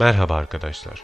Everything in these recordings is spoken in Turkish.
Merhaba arkadaşlar.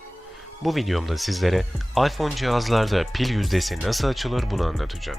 Bu videomda sizlere iPhone cihazlarda pil yüzdesi nasıl açılır bunu anlatacağım.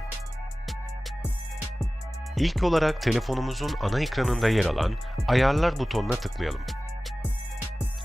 İlk olarak telefonumuzun ana ekranında yer alan Ayarlar butonuna tıklayalım.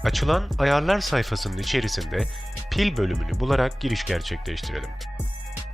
Açılan Ayarlar sayfasının içerisinde pil bölümünü bularak giriş gerçekleştirelim.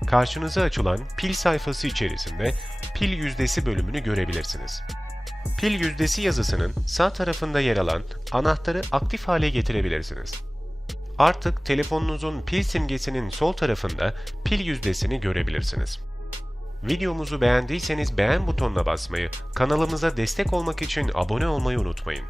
Karşınıza açılan pil sayfası içerisinde pil yüzdesi bölümünü görebilirsiniz. Pil yüzdesi yazısının sağ tarafında yer alan anahtarı aktif hale getirebilirsiniz. Artık telefonunuzun pil simgesinin sol tarafında pil yüzdesini görebilirsiniz. Videomuzu beğendiyseniz beğen butonuna basmayı, kanalımıza destek olmak için abone olmayı unutmayın.